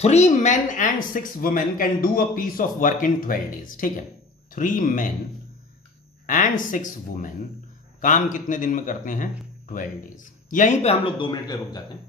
Three man and six women can do a piece of work in twelve days ठीक है? Three man and six women काम कितने दिन में करते हैं? ट्वेल्व डेज़ यहीं पे हम लोग दो मिनट के रुक जाते हैं।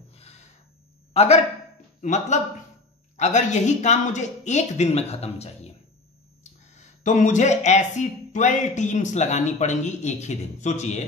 अगर मतलब अगर यही काम मुझे एक दिन में खत्म चाहिए तो मुझे ऐसी ट्वेल्व टीम्स लगानी पड़ेंगी एक ही दिन। सोचिए,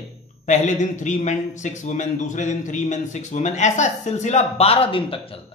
पहले दिन थ्री मैन सिक्स वुमेन दूसरे दिन थ्री मैन सिक्स वुमेन ऐसा सिलसिला बारह दिन तक चलता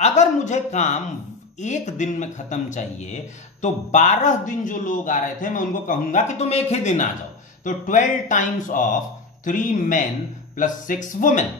अगर मुझे काम एक दिन में खत्म चाहिए तो बारह दिन जो लोग आ रहे थे, मैं उनको कहूँगा कि तुम एक ही दिन आ जाओ। तो twelve times of three man plus six women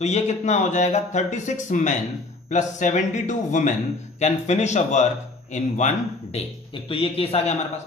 तो ये कितना हो जाएगा? Thirty six man plus seventy two women can finish a work in one day एक तो ये केस आ गया हमारे पास।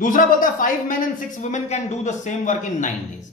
दूसरा बोलता है five man and six women can do the same work in nine days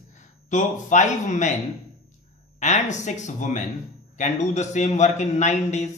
तो five man and six women can do the same work in nine days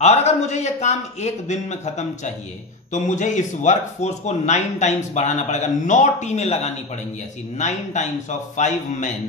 और अगर मुझे यह काम एक दिन में खत्म चाहिए तो मुझे इस वर्क फोर्स को नाइन टाइम्स बढ़ाना पड़ेगा। नौ टीमें लगानी पड़ेंगी ऐसी nine times of five man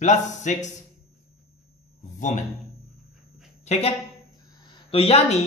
plus six women ठीक है? तो यानी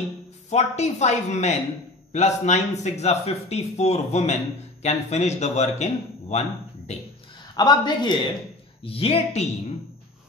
45 man plus nine six fifty four women can finish the work in one day अब आप देखिए, ये टीम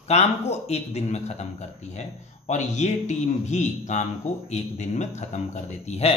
काम को एक दिन में खत्म करती है और ये टीम भी काम को एक दिन में खत्म कर देती है।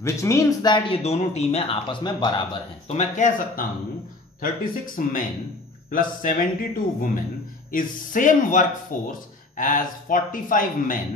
विच मीन्स दैट ये दोनों टीमें आपस में बराबर हैं। तो मैं कह सकता हूँ 36 six man plus 72 women is same work force as 45 man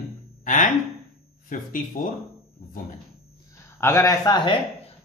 and 54 women अगर ऐसा है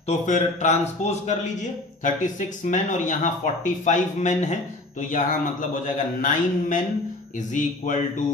तो फिर ट्रांसपोज कर लीजिए। 36 सिक्स मैन और यहाँ 45 फाइव मैन है। तो यहाँ मतलब हो जाएगा nine man is equal to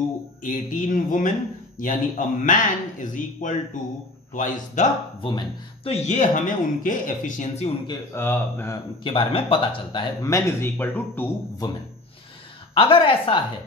18 women यानी a man is equal to twice the women तो ये हमें उनके एफिशिएंसी उनके आ, के बारे में पता चलता है। Man is equal to two women अगर ऐसा है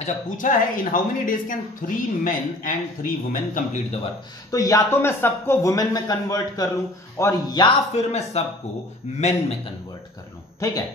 अच्छा पूछा है in how many days can three men and three women complete the work तो या तो मैं सबको वुमेन में कन्वर्ट कर लूँ और या फिर मैं सबको मेन में कन्वर्ट कर लूँ। ठीक है?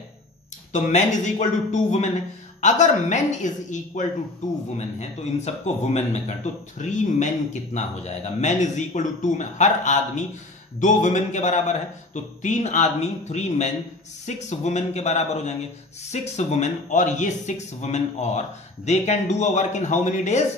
तो man is equal to two women है। अगर man is equal to two women है तो इन सबको वुमेन में कर तो थ्री मैन कितना हो जाएगा? Man is equal to two में हर आदमी दो वुमेन के बराबर है तो तीन आदमी थ्री मैन सिक्स वुमेन के बराबर हो जाएँगे। सिक्स वुमेन और ये सिक्स वुमेन और they can do a work in how many days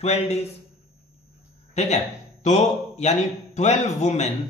twelve days ठीक है? तो यानी twelve women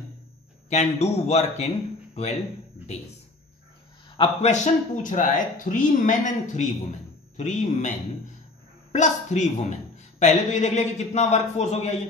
can do work in twelve days अब क्वेश्चन पूछ रहा है three man and three women three man plus three women पहले तो ये देख लिया कि कितना वर्क फोर्स हो गया ये।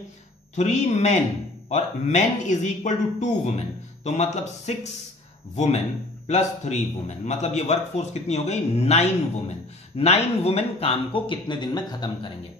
थ्री मैन और man is equal to two women तो मतलब six women plus three women मतलब ये वर्क फोर्स कितनी हो गई? नाइन वुमेन नाइन वुमेन काम को कितने दिन में खत्म करेंगे?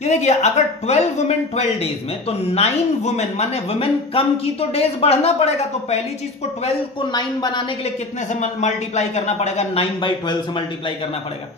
ये देखिए, अगर ट्वेल्व वुमेन ट्वेल्व डेज़ में तो नाइन वुमेन माने वुमेन कम की तो डेज़ बढ़ना पड़ेगा तो पहली चीज़ को ट्वेल्व को नाइन बनाने के लिए कितने से मल्टीप्लाई करना पड़ेगा? नाइन बाई ट्वेल्व से मल्टीप्लाई करना पड़ेगा।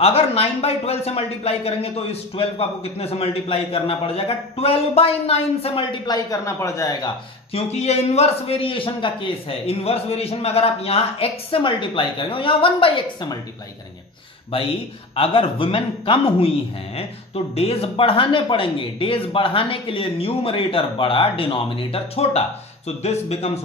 अगर 9 बाई ट्वेल्व से मल्टीप्लाई करेंगे तो इस 12 को आपको कितने से मल्टीप्लाई करना पड़ जाएगा? 12 बाई नाइन से मल्टीप्लाई करना पड़ जाएगा। क्योंकि ये इनवर्स वेरिएशन का केस है। इनवर्स वेरिएशन में अगर आप यहाँ x से मल्टीप्लाई करेंगे तो यहाँ वन बाई एक्स से मल्टीप्लाई करेंगे। भाई, अगर वुमेन कम हुई हैं तो डेज़ बढ़ाने पड़ेंगे। डेज़ बढ़ाने के लिए न्यूमरेटर बड़ा डिनोमिनेटर छोटा। So this becomes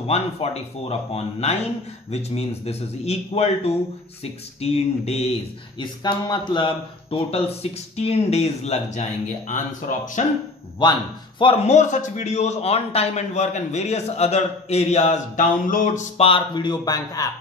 144 upon 9 which means this is equal to 16 days इसका मतलब टोटल 16 डेज़ लग जाएँगे. Answer option 1. For more such videos on time and work and various other areas, download Spark Video Bank app.